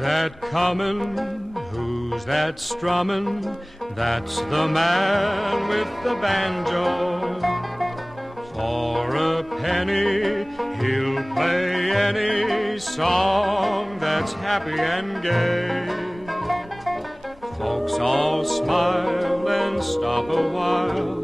that coming? Who's that strumming? That's the man with the banjo. For a penny, he'll play any song that's happy and gay. Folks all smile and stop a while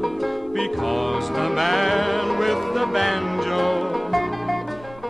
because the man with the banjo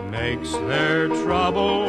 makes their troubles burst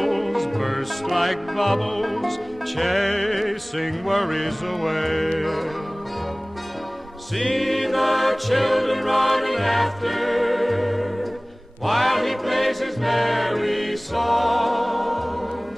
like bubbles, chasing worries away. See the children running after while he plays his merry song.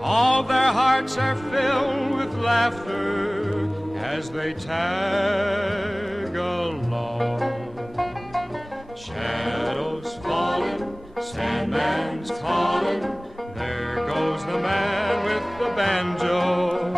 All their hearts are filled with laughter as they tag along. Shadows falling, Sandman's calling. There goes the man banjo,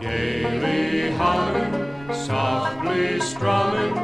gaily humming, softly strumming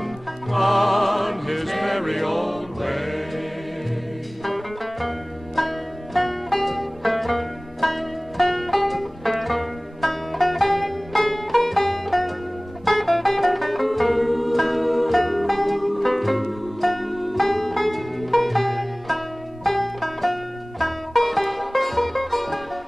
on his merry old way.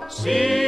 See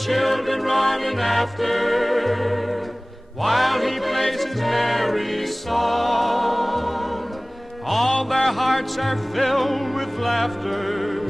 children running after while he plays his merry song. All their hearts are filled with laughter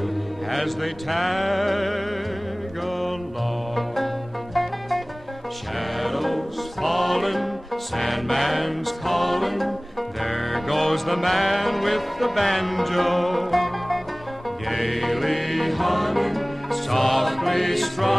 as they tag along. Shadows falling, Sandman's calling. There goes the man with the banjo, gaily humming softly strumming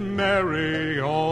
old